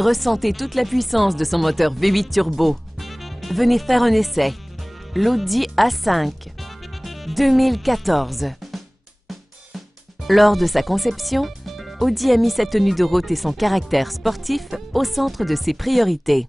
Ressentez toute la puissance de son moteur V8 turbo. Venez faire un essai. L'Audi A5 2014. Lors de sa conception, Audi a mis sa tenue de route et son caractère sportif au centre de ses priorités.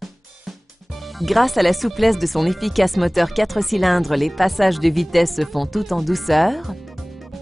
Grâce à la souplesse de son efficace moteur 4 cylindres, les passages de vitesse se font tout en douceur.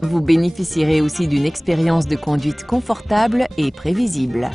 Vous bénéficierez aussi d'une expérience de conduite confortable et prévisible.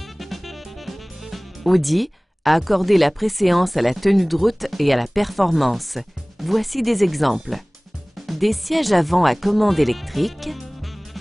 Audi a accordé la préséance à la tenue de route et à la performance. Voici des exemples. Des sièges avant à commande électrique,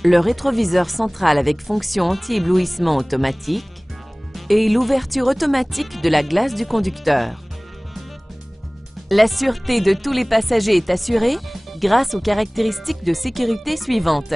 le rétroviseur central avec fonction anti-éblouissement automatique et l'ouverture automatique de la glace du conducteur. La sûreté de tous les passagers est assurée grâce aux caractéristiques de sécurité suivantes.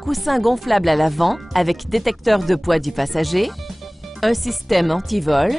Coussin gonflable à l'avant avec détecteur de poids du passager, un système anti-vol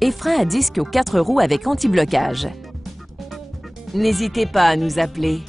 et frein à disque aux quatre roues avec anti-blocage. N'hésitez pas à nous appeler